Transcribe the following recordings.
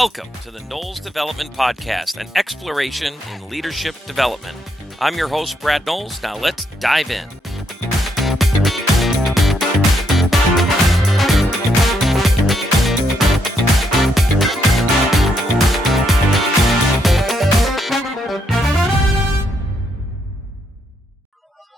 Welcome to the Knowles Development Podcast, an exploration in leadership development. I'm your host, Brad Knowles. Now let's dive in.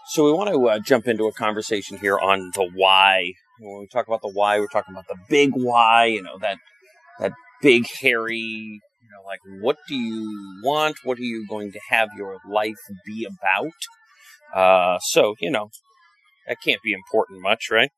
So we want to uh, jump into a conversation here on the why. When we talk about the why, we're talking about the big why. You know that that big hairy. You know, like what do you want? What are you going to have your life be about? Uh, so you know that can't be important much, right?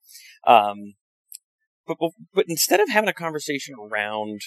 Um, but but instead of having a conversation around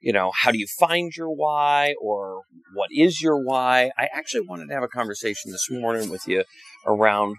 you know, how do you find your why or what is your why? I actually wanted to have a conversation this morning with you around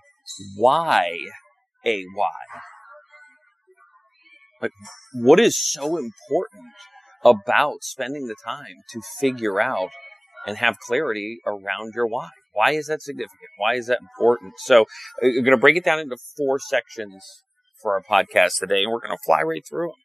why a why. Like, what is so important about spending the time to figure out and have clarity around your why? Why is that significant? Why is that important? So, uh, we're going to break it down into four sections for our podcast today, and we're going to fly right through them.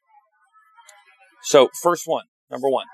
So, first one Number one,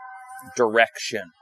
direction.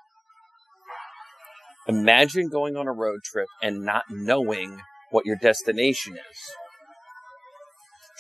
Imagine going on a road trip and not knowing what your destination is.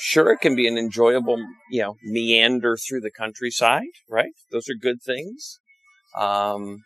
Sure, it can be an enjoyable, you know, meander through the countryside, right? Those are good things. Um,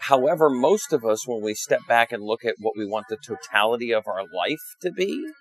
however, most of us, when we step back and look at what we want the totality of our life to be,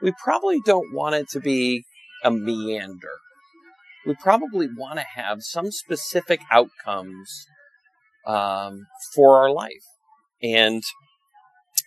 we probably don't want it to be a meander we probably want to have some specific outcomes um, for our life. And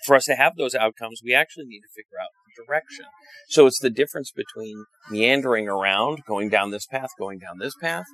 for us to have those outcomes, we actually need to figure out direction. So it's the difference between meandering around, going down this path, going down this path,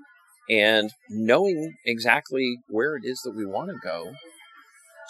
and knowing exactly where it is that we want to go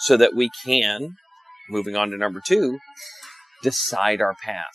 so that we can, moving on to number two, decide our path.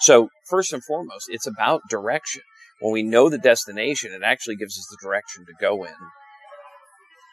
So, first and foremost, it's about direction. When we know the destination, it actually gives us the direction to go in.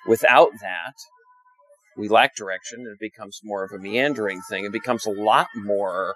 Without that, we lack direction and it becomes more of a meandering thing. It becomes a lot more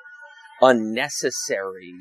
unnecessary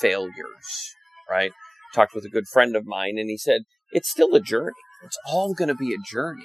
failures, right? Talked with a good friend of mine and he said, it's still a journey. It's all going to be a journey.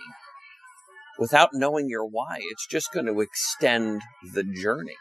Without knowing your why, it's just going to extend the journey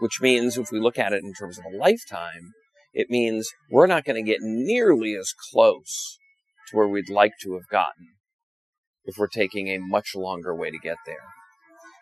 which means if we look at it in terms of a lifetime, it means we're not going to get nearly as close to where we'd like to have gotten if we're taking a much longer way to get there.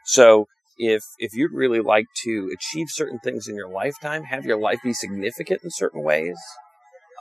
So if if you'd really like to achieve certain things in your lifetime, have your life be significant in certain ways,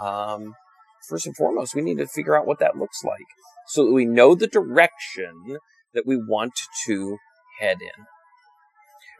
um, first and foremost, we need to figure out what that looks like so that we know the direction that we want to head in.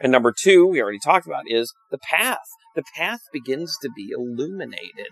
And number two, we already talked about, is the path. The path begins to be illuminated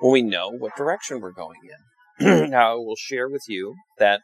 when we know what direction we're going in. Now, I will share with you that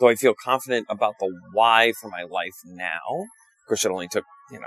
though I feel confident about the why for my life now, of course, it only took, you know,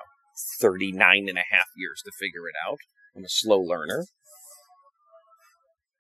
39 and a half years to figure it out. I'm a slow learner.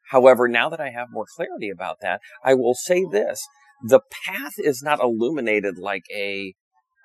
However, now that I have more clarity about that, I will say this. The path is not illuminated like a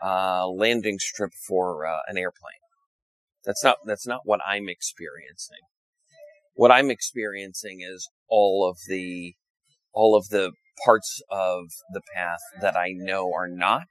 uh, landing strip for uh, an airplane. That's not that's not what I'm experiencing. What I'm experiencing is all of the all of the parts of the path that I know are not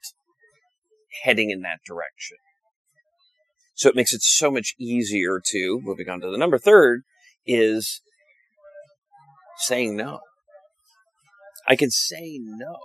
heading in that direction. So it makes it so much easier to, moving on to the number third, is saying no. I can say no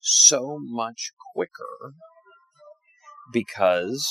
so much quicker because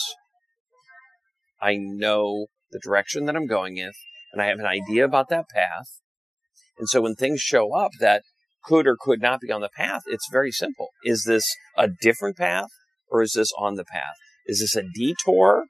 I know the direction that I'm going in and I have an idea about that path. And so when things show up that could or could not be on the path, it's very simple. Is this a different path or is this on the path? Is this a detour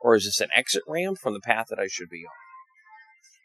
or is this an exit ramp from the path that I should be on?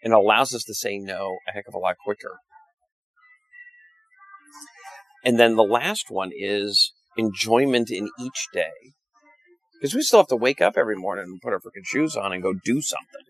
And it allows us to say no a heck of a lot quicker. And then the last one is enjoyment in each day. Because we still have to wake up every morning and put our freaking shoes on and go do something.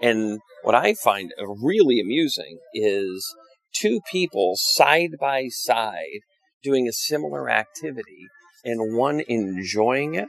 And what I find really amusing is two people side by side doing a similar activity and one enjoying it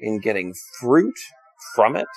and getting fruit from it,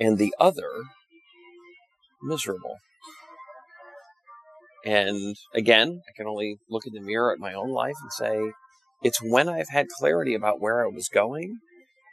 and the other miserable. And again, I can only look in the mirror at my own life and say, it's when I've had clarity about where I was going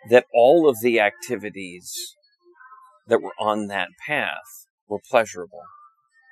that all of the activities that were on that path were pleasurable,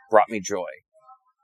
brought me joy,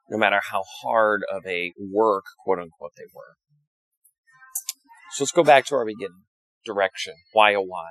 no matter how hard of a work, quote unquote, they were. So let's go back to our beginning direction. Why, oh, why?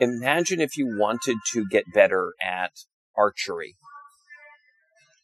Imagine if you wanted to get better at archery.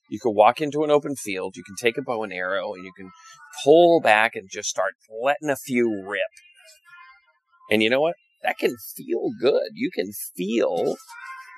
You could walk into an open field, you can take a bow and arrow, and you can pull back and just start letting a few rip. And you know what? That can feel good. You can feel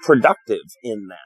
productive in that.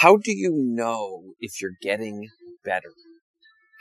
How do you know if you're getting better?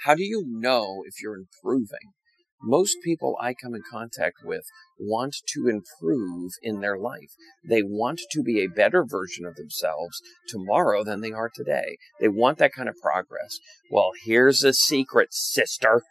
How do you know if you're improving? Most people I come in contact with want to improve in their life. They want to be a better version of themselves tomorrow than they are today. They want that kind of progress. Well, here's a secret, sister.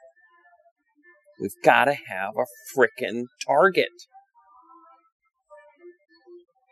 We've got to have a frickin' target.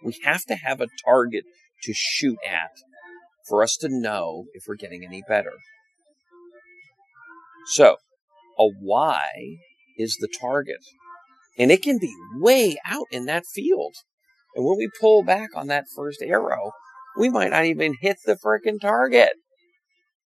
We have to have a target to shoot at for us to know if we're getting any better. So, a why is the target. And it can be way out in that field. And when we pull back on that first arrow, we might not even hit the frickin' target.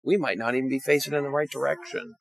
We might not even be facing in the right direction.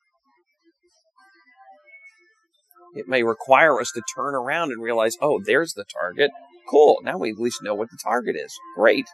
It may require us to turn around and realize, oh, there's the target. Cool. Now we at least know what the target is. Great.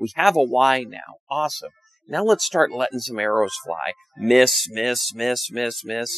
We have a why now. Awesome. Now let's start letting some arrows fly. Miss, miss, miss, miss, miss.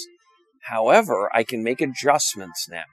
However, I can make adjustments now.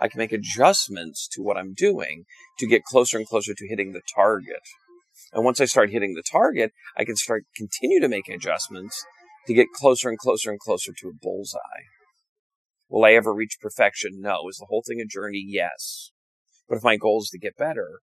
I can make adjustments to what I'm doing to get closer and closer to hitting the target. And once I start hitting the target, I can start continue to make adjustments to get closer and closer and closer to a bullseye. Will I ever reach perfection? No. Is the whole thing a journey? Yes. But if my goal is to get better,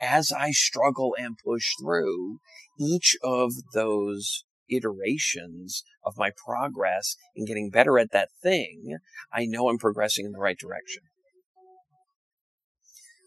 as I struggle and push through each of those iterations of my progress in getting better at that thing, I know I'm progressing in the right direction.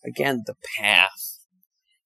Again, the path.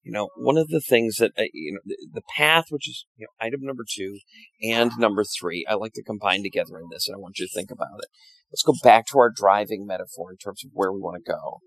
You know, one of the things that, uh, you know, the, path, which is you know, item number two and number three, I like to combine together in this, and I want you to think about it. Let's go back to our driving metaphor in terms of where we want to go.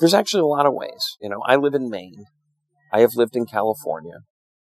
There's actually a lot of ways. You know, I live in Maine. I have lived in California.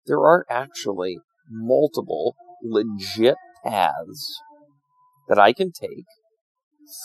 There are actually multiple legit paths that I can take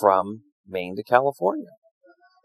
from Maine to California.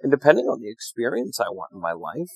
And depending on the experience I want in my life,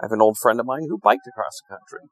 I have an old friend of mine who biked across the country.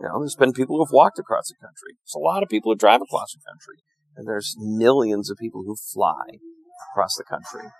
You know, there's been people who have walked across the country. There's a lot of people who drive across the country. And there's millions of people who fly across the country.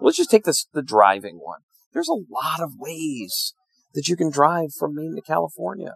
Let's just take this, the driving one. There's a lot of ways that you can drive from Maine to California.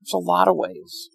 There's a lot of ways.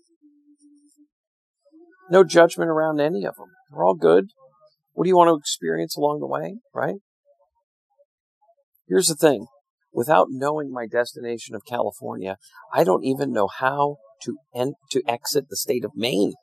No judgment around any of them. They're all good. What do you want to experience along the way, right? Here's the thing. Without knowing my destination of California, I don't even know how to to exit the state of Maine.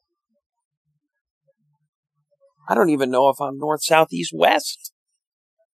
I don't even know if I'm north, south, east, west.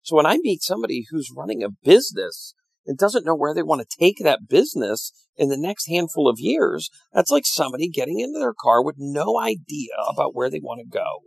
So when I meet somebody who's running a business and doesn't know where they want to take that business in the next handful of years, that's like somebody getting into their car with no idea about where they want to go.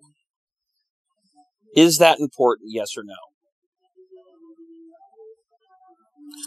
Is that important? Yes or no?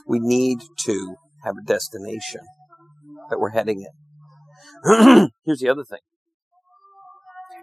We need to have a destination that we're heading in. Here's the other thing.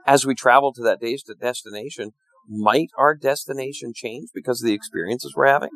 As we travel to that destination, might our destination change because of the experiences we're having?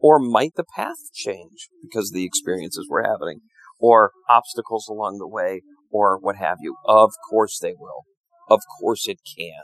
Or might the path change because of the experiences we're having? Or obstacles along the way, or what have you? Of course they will. Of course it can.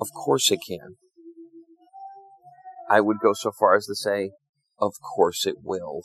Of course it can. I would go so far as to say, of course it will.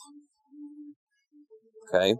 Okay?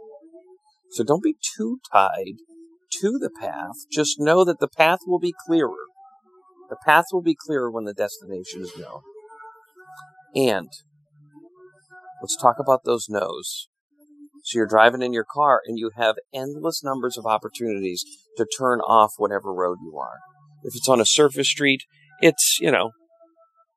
So don't be too tied to the path. Just know that the path will be clearer. The path will be clearer when the destination is known. And let's talk about those no's. So you're driving in your car and you have endless numbers of opportunities to turn off whatever road you are. If it's on a surface street, it's, you know,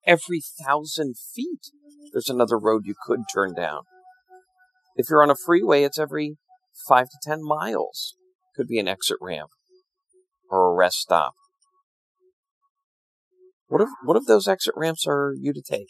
every thousand feet, there's another road you could turn down. If you're on a freeway, it's every five to ten miles. Could be an exit ramp or a rest stop. What if what if those exit ramps are you to take?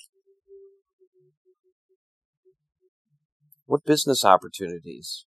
What business opportunities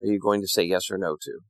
are you going to say yes or no to?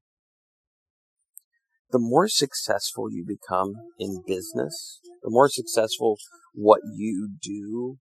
The more successful you become in business, the more successful what you do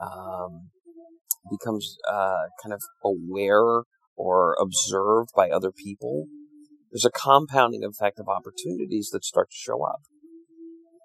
um, becomes uh, kind of aware or observed by other people, there's a compounding effect of opportunities that start to show up.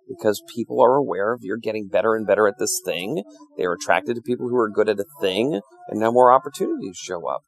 Because people are aware of you're getting better and better at this thing. They're attracted to people who are good at a thing, and now more opportunities show up.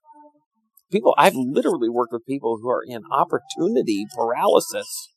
People, I've literally worked with people who are in opportunity paralysis,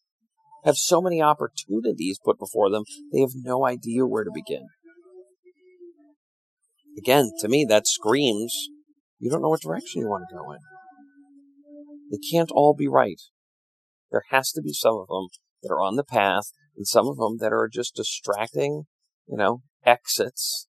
have so many opportunities put before them, they have no idea where to begin. Again, to me, that screams you don't know what direction you want to go in. They can't all be right. There has to be some of them that are on the path and some of them that are just distracting, you know, exits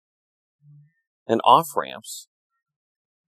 and off ramps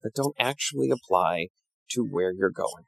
that don't actually apply to where you're going.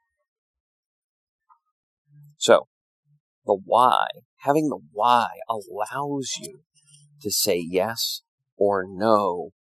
So, the why, having the why allows you to say yes or no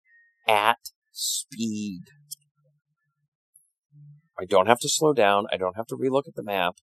at speed. I don't have to slow down. I don't have to relook at the map.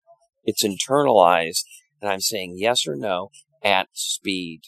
It's internalized, and I'm saying yes or no at speed.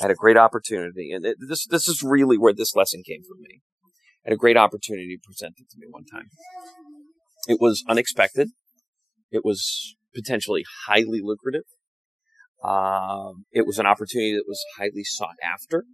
I had a great opportunity, and it, this this is really where this lesson came from me. I had a great opportunity presented to me one time. It was unexpected. It was potentially highly lucrative. Um, it was an opportunity that was highly sought after.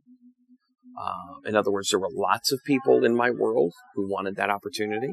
Uh, in other words, there were lots of people in my world who wanted that opportunity.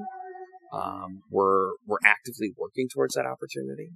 Um, were were actively working towards that opportunity,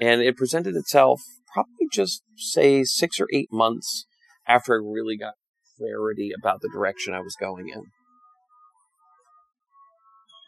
and it presented itself probably just say six or eight months after I really got clarity about the direction I was going in.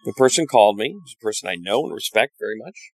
The person called me, a person I know and respect very much,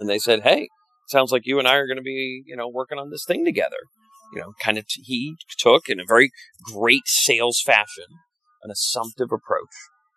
and they said, "Hey, sounds like you and I are going to be, you know, working on this thing together." You know, kind of t- he took in a very great sales fashion an assumptive approach.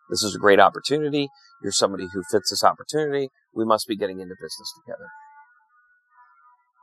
This is a great opportunity. You're somebody who fits this opportunity. We must be getting into business together.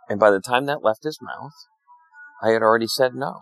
And by the time that left his mouth, I had already said no.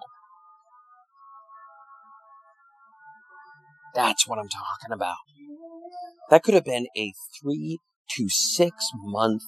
That's what I'm talking about. That could have been a three to six month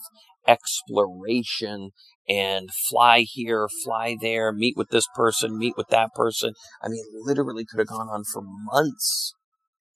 exploration and fly here, fly there, meet with this person, meet with that person. I mean, literally could have gone on for months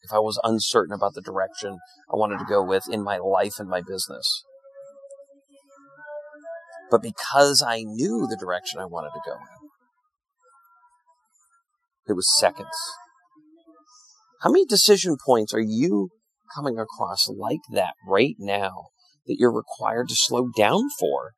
if I was uncertain about the direction I wanted to go with in my life and my business. But because I knew the direction I wanted to go in, it was seconds. How many decision points are you coming across like that right now that you're required to slow down for?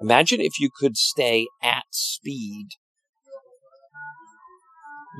Imagine if you could stay at speed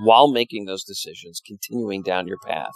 while making those decisions, continuing down your path.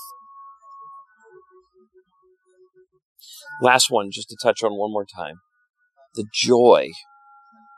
Last one, just to touch on one more time the joy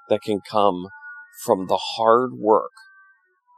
that can come from the hard work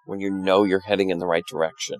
when you know you're heading in the right direction.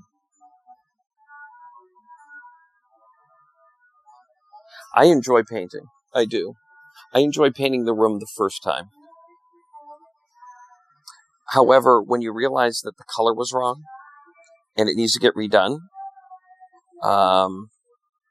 I enjoy painting. I do. I enjoy painting the room the first time. However, when you realize that the color was wrong and it needs to get redone, um,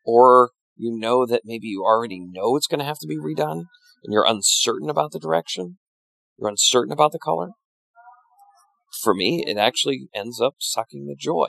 or you know that maybe you already know it's going to have to be redone and you're uncertain about the direction, you're uncertain about the color, for me, it actually ends up sucking the joy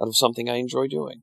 out of something I enjoy doing.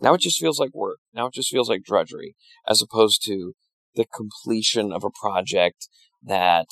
Now it just feels like work. Now it just feels like drudgery, as opposed to the completion of a project that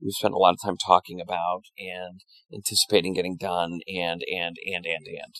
we spent a lot of time talking about and anticipating getting done and and and and and.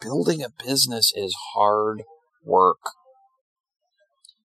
Building a business is hard work.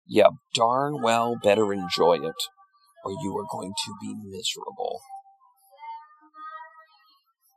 You darn well better enjoy it or you are going to be miserable.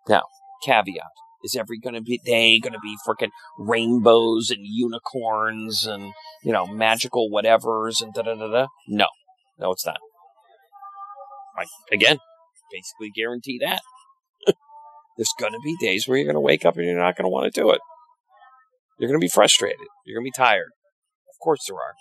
Now caveat Is every gonna be day gonna be freaking rainbows and unicorns and you know magical whatevers and da da da da? No, no, it's not. I again, basically guarantee that. There's gonna be days where you're gonna wake up and you're not gonna want to do it. You're gonna be frustrated. You're gonna be tired. Of course there are.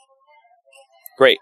Great.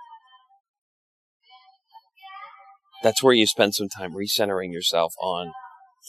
That's where you spend some time recentering yourself on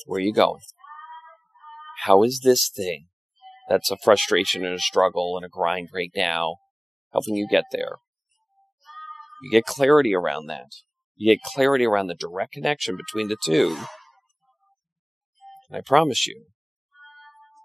where you're going. How is this thing that's a frustration and a struggle and a grind right now helping you get there? You get clarity around that. You get clarity around the direct connection between the two. And I promise you,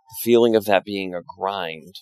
the feeling of that being a grind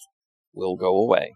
will go away.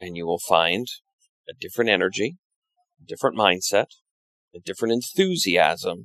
And you will find a different energy, a different mindset, a different enthusiasm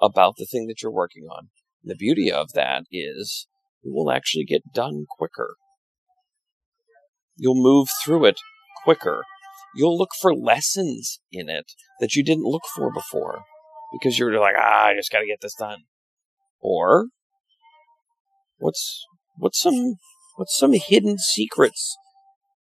about the thing that you're working on. The beauty of that is it will actually get done quicker. You'll move through it quicker. You'll look for lessons in it that you didn't look for before because you're like, ah, I just got to get this done. Or what's what's some what's some hidden secrets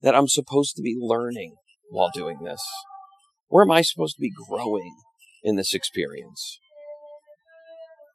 that I'm supposed to be learning while doing this? Where am I supposed to be growing in this experience.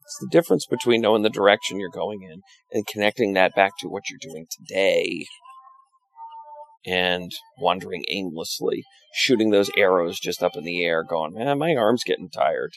It's the difference between knowing the direction you're going in and connecting that back to what you're doing today and wandering aimlessly, shooting those arrows just up in the air, going, man, my arm's getting tired.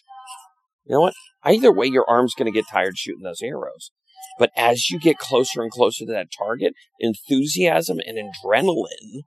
You know what? Either way, your arm's going to get tired shooting those arrows. But as you get closer and closer to that target, enthusiasm and adrenaline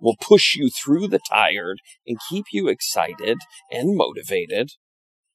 will push you through the tired and keep you excited and motivated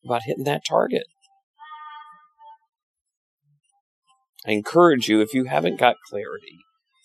about hitting that target. I encourage you, if you haven't got clarity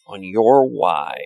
on your why,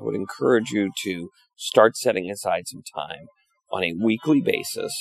I would encourage you to start setting aside some time on a weekly basis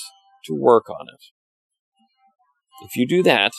to work on it. If you do that,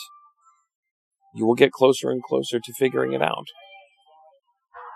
you will get closer and closer to figuring it out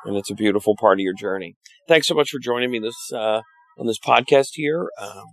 and it's a beautiful part of your journey. Thanks so much for joining me this uh, on this podcast here. Um,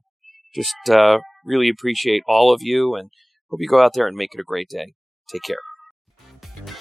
just uh, really appreciate all of you, and hope you go out there and make it a great day. Take care.